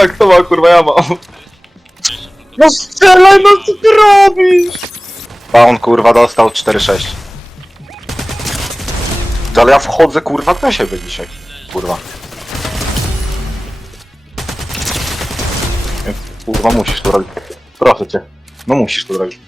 Tak, to ma kurwa, ja mam. No strzelaj, no co ty robisz? A on kurwa dostał 4-6. Ale ja wchodzę kurwa do siebie dzisiaj. Kurwa. Więc, Kurwa musisz to robić. Proszę cię. No musisz to robić.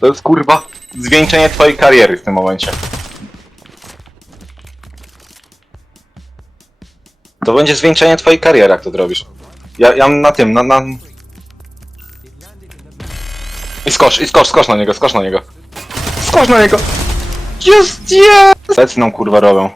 To jest kurwa zwieńczenie twojej kariery w tym momencie. To będzie zwieńczenie twojej kariery, jak to zrobisz. Ja, ja na tym, na, na... I skocz, i skocz, skocz na niego, skocz na niego. Skocz na niego! Jest, jest! Secy nam kurwa robią.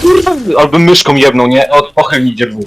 Kurwa, albo myszką jebną, nie? Od pochylni idzie dwóch.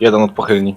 Jeden od pochylni.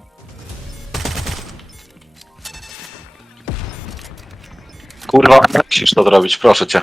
Kurwa, musisz to zrobić, proszę cię.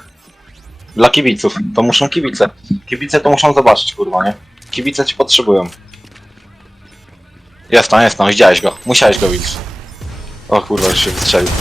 Dla kibiców, to muszą kibice. Kibice to muszą zobaczyć, kurwa, nie? Kibice ci potrzebują. Jest tam, jest tam, widziałeś go. Musiałeś go widzieć. O kurwa, już się wystrzelił.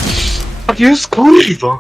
Tak jest, kurwa.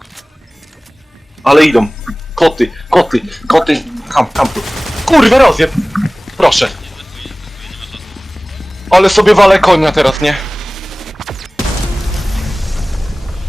Ale idą. Koty, koty, koty. Kamp, kamp. Kurwa, rozjeb. Proszę. Ale sobie walę konia teraz, nie?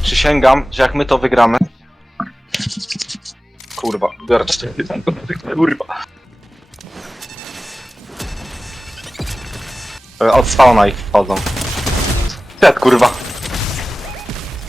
Przysięgam, że jak my to wygramy... Kurwa, biorę cztery. Kurwa. E, Od spawna ich wchodzą. Ted kurwa.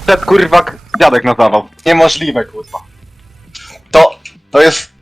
Ted kurwa, k- dziadek nazywał. Niemożliwe kurwa. To, to jest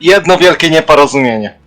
jedno wielkie nieporozumienie.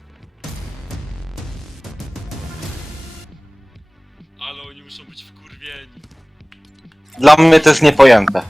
Ale oni muszą być wkurwieni. Dla mnie to jest niepojęte.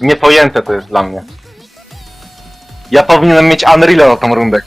Niepojęte to jest dla mnie. Ja powinienem mieć Unreal na tą rundę.